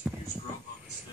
should use Grubhub instead.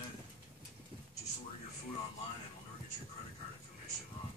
Just order your food online and we'll never get your credit card information wrong.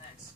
Thanks.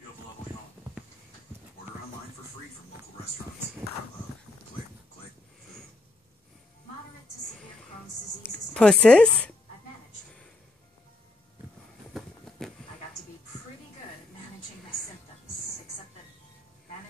You have a lovely home. Order online for free from local restaurants. Grubhub. Click, click, food. Moderate to severe Crohn's disease is Pusses?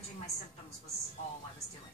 Managing my symptoms was all I was doing.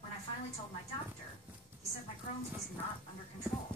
When I finally told my doctor, he said my Crohn's was not under control.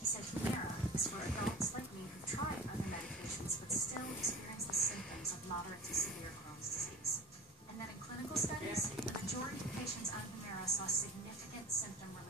He said Humira is for adults like me who've tried other medications but still experience the symptoms of moderate to severe Crohn's disease. And that in clinical studies, the majority of patients on Humira saw significant symptom relief,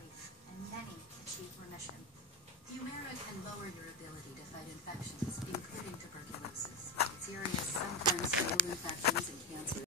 fatal infections and cancer